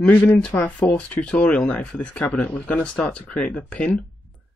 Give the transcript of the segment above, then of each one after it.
Moving into our fourth tutorial now for this cabinet, we're going to start to create the pin.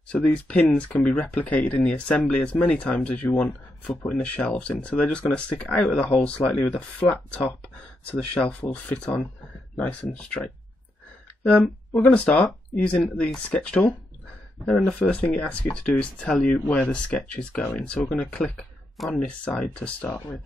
So these pins can be replicated in the assembly as many times as you want for putting the shelves in. So they're just going to stick out of the hole slightly with a flat top so the shelf will fit on nice and straight. Um, we're going to start using the sketch tool and then the first thing it asks you to do is tell you where the sketch is going. So we're going to click on this side to start with.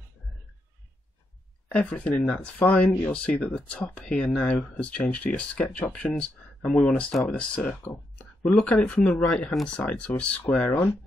Everything in that's fine. You'll see that the top here now has changed to your sketch options and we want to start with a circle. We'll look at it from the right hand side, so we're square on,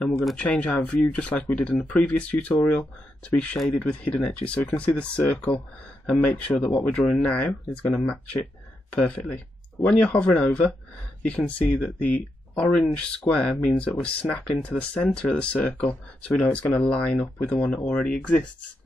and we're going to change our view just like we did in the previous tutorial to be shaded with hidden edges so we can see the circle and make sure that what we're drawing now is going to match it perfectly. When you're hovering over you can see that the orange square means that we're snapped into the centre of the circle so we know it's going to line up with the one that already exists.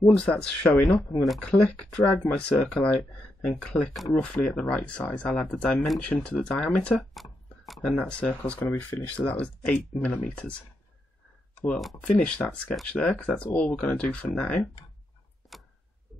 Once that's showing up I'm going to click, drag my circle out and click roughly at the right size. I'll add the dimension to the diameter and that circle's going to be finished. So that was 8 millimeters. We'll finish that sketch there because that's all we're going to do for now.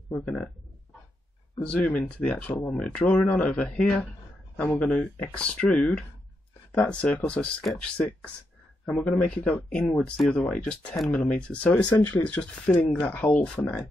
We're going to zoom into the actual one we're drawing on over here and we're going to extrude that circle, so sketch 6, and we're going to make it go inwards the other way, just 10 millimeters. So essentially it's just filling that hole for now.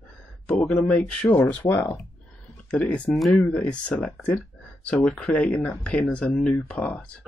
But we're going to make sure as well that it is new that is selected. So we're creating that pin as a new part.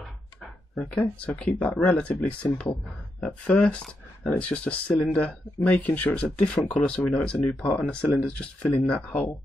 Okay, so keep that relatively simple at first, and it's just a cylinder, making sure it's a different colour so we know it's a new part, and the cylinder's just filling that hole.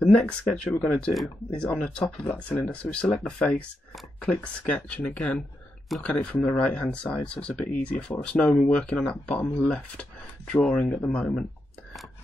The next sketch that we're going to do is on the top of that cylinder, so we select the face, click sketch, and again, look at it from the right hand side so it's a bit easier for us, knowing we're working on that bottom left drawing at the moment.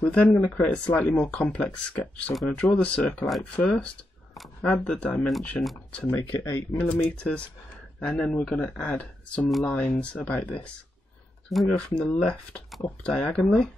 We're then going to create a slightly more complex sketch, so we're going to draw the circle out first, add the dimension to make it 8 millimeters and then we're going to add some lines about this. So we're going to go from the left up diagonally,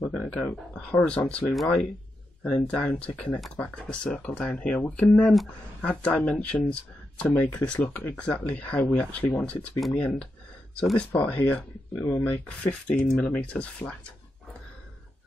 we're going to go horizontally right and then down to connect back to the circle down here. We can then add dimensions to make this look exactly how we actually want it to be in the end. So this part here we will make 15 millimeters flat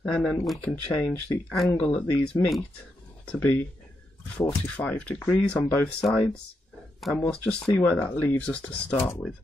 and then we can change the angle that these meet to be 45 degrees on both sides and we'll just see where that leaves us to start with.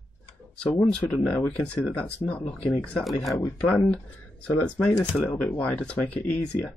So once we're done there we can see that that's not looking exactly how we planned so let's make this a little bit wider to make it easier.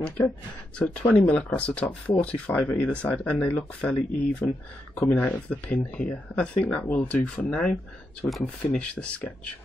Okay, so 20 mil across the top, 45 at either side, and they look fairly even coming out of the pin here. I think that will do for now, so we can finish the sketch.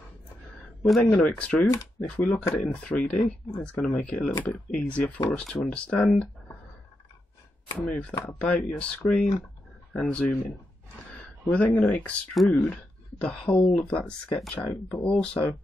We're then going to extrude. If we look at it in 3D, it's going to make it a little bit easier for us to understand. Move that about your screen, and zoom in. We're then going to extrude the whole of that sketch out, but also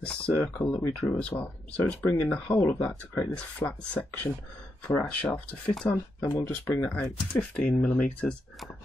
the circle that we drew as well. So it's bringing the whole of that to create this flat section for our shelf to fit on, and we'll just bring that out 15 millimeters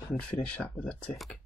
and finish that with a tick.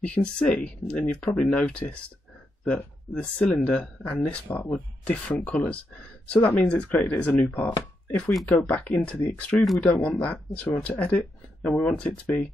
You can see, and you've probably noticed, that the cylinder and this part were different colours. So that means it's created it as a new part. If we go back into the extrude, we don't want that, so we want to edit, and we want it to be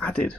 added.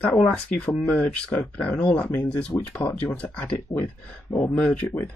That will ask you for merge scope now, and all that means is which part do you want to add it with or merge it with.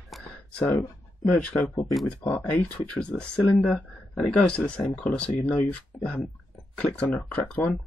So merge scope will be with part 8, which was the cylinder, and it goes to the same colour so you know you've um, clicked on the correct one,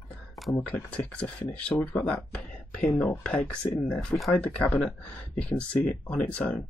and we'll click tick to finish. So we've got that pin or peg sitting there. If we hide the cabinet, you can see it on its own.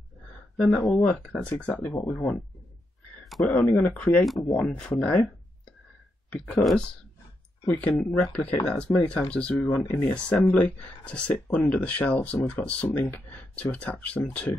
And that will work. That's exactly what we want. We're only going to create one for now because we can replicate that as many times as we want in the assembly to sit under the shelves and we've got something to attach them to.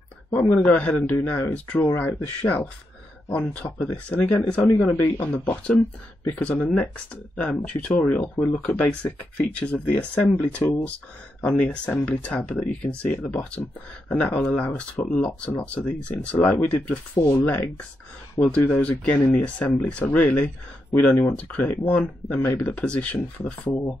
What I'm going to go ahead and do now is draw out the shelf on top of this. And again it's only going to be on the bottom because on the next um, tutorial we'll look at basic features of the assembly tools on the assembly tab that you can see at the bottom. And that will allow us to put lots and lots of these in. So like we did with four legs we'll do those again in the assembly. So really we'd only want to create one and maybe the position for the four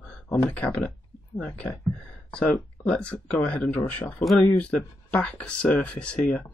on the cabinet. Okay. So let's go ahead and draw a shelf. We're going to use the back surface here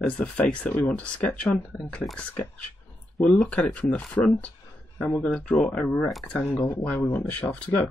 as the face that we want to sketch on and click sketch. We'll look at it from the front and we're going to draw a rectangle where we want the shelf to go.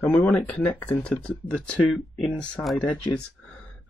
And we want it connecting to the two inside edges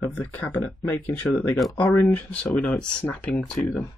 of the cabinet, making sure that they go orange so we know it's snapping to them.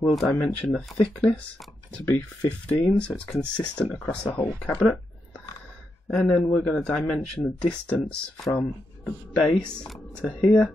We'll dimension the thickness to be 15 so it's consistent across the whole cabinet and then we're going to dimension the distance from the base to here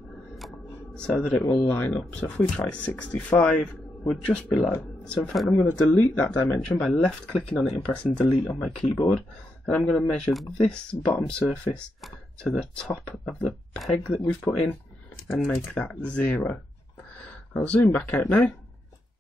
so that it will line up so if we try 65 we're just below so in fact I'm going to delete that dimension by left clicking on it and pressing delete on my keyboard and I'm going to measure this bottom surface to the top of the peg that we've put in and make that zero. I'll zoom back out now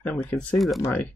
and we can see that my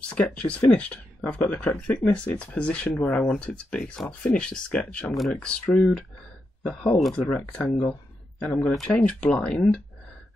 sketch is finished. I've got the correct thickness, it's positioned where I want it to be. So I'll finish the sketch, I'm going to extrude the whole of the rectangle and I'm going to change blind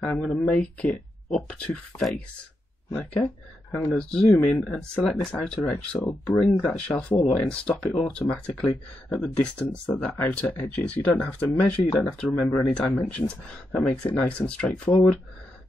and I'm going to make it up to face. Okay, I'm going to zoom in and select this outer edge so it'll bring that shelf all the way and stop it automatically at the distance that that outer edge is. You don't have to measure, you don't have to remember any dimensions. That makes it nice and straightforward.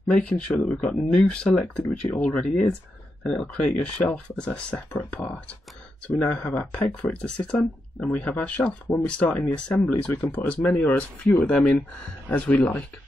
Making sure that we've got new selected, which it already is, and it'll create your shelf as a separate part. So we now have our peg for it to sit on, and we have our shelf. When we start in the assemblies, we can put as many or as few of them in as we like.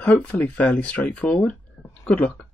Hopefully fairly straightforward. Good luck.